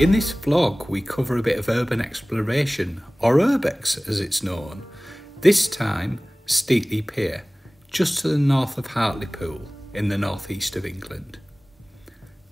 In this vlog, we cover a bit of urban exploration, or urbex as it's known. This time, Steetley Pier, just to the north of Hartlepool in the northeast of England.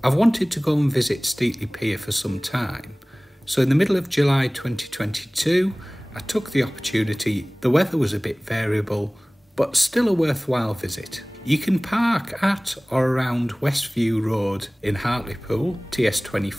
I've wanted to go and visit Steetley Pier for some time, so in the middle of July 2022, I took the opportunity. The weather was a bit variable, but still a worthwhile visit. You can park at or around Westview Road in Hartlepool, TS24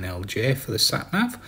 9LJ for the satnav,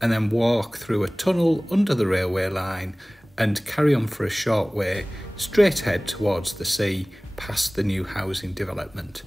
and then walk through a tunnel under the railway line and carry on for a short way straight ahead towards the sea past the new housing development.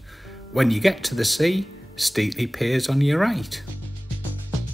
When you get to the sea, Steetley Pier's on your right.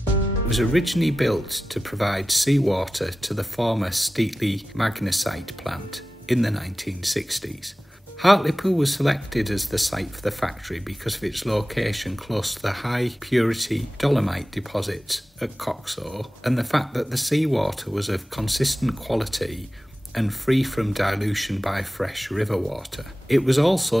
It was originally built to provide seawater to the former Steetley magnesite plant in the 1960s. Hartlepool was selected as the site for the factory because of its location close to the high purity dolomite deposits at Coxhoe and the fact that the seawater was of consistent quality and free from dilution by fresh river water. It was also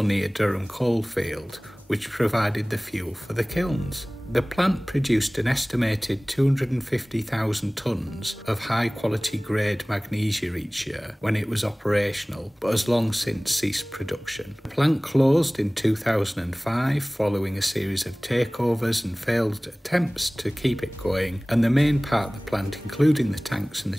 near Durham Coalfield, which provided the fuel for the kilns. The plant produced an estimated 250,000 tonnes of high quality grade magnesia each year when it was operational, but has long since ceased production. The plant closed in 2005 following a series of takeovers and failed attempts to keep it going, and the main part of the plant, including the tanks and the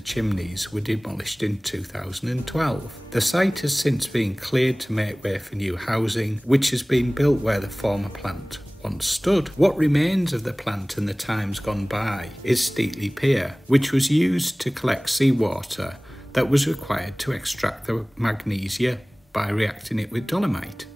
chimneys, were demolished in 2012. The site has since been cleared to make way for new housing, which has been built where the former plant stood. What remains of the plant in the times gone by is Steetley Pier, which was used to collect seawater that was required to extract the magnesia by reacting it with dolomite.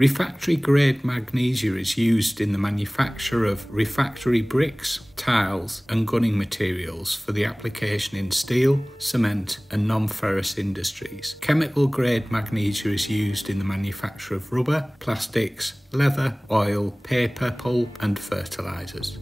Refractory grade magnesia is used in the manufacture of refractory bricks, tiles, and gunning materials for the application in steel, cement, and non ferrous industries. Chemical grade magnesia is used in the manufacture of rubber, plastics, leather, oil, paper, pulp, and fertilizers.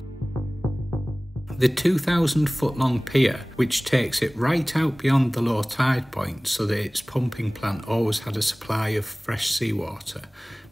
The 2,000 foot long pier, which takes it right out beyond the low tide point so that its pumping plant always had a supply of fresh seawater,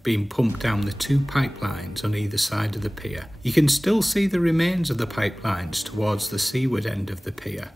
being pumped down the two pipelines on either side of the pier. You can still see the remains of the pipelines towards the seaward end of the pier.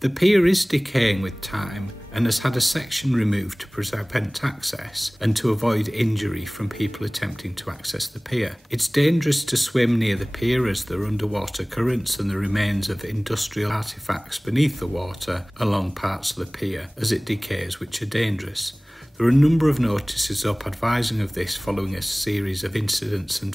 The pier is decaying with time and has had a section removed to prevent access and to avoid injury from people attempting to access the pier. It's dangerous to swim near the pier as there are underwater currents and the remains of industrial artefacts beneath the water along parts of the pier as it decays, which are dangerous. There are a number of notices up advising of this following a series of incidents and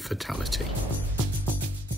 fatality.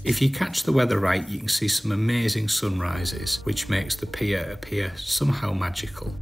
If you catch the weather right, you can see some amazing sunrises, which makes the pier appear somehow magical.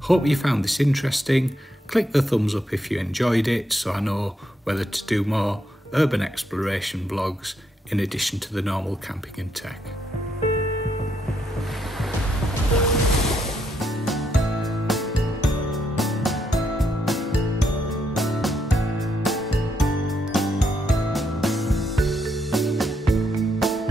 Hope you found this interesting. Click the thumbs up if you enjoyed it so I know whether to do more urban exploration vlogs in addition to the normal camping and tech.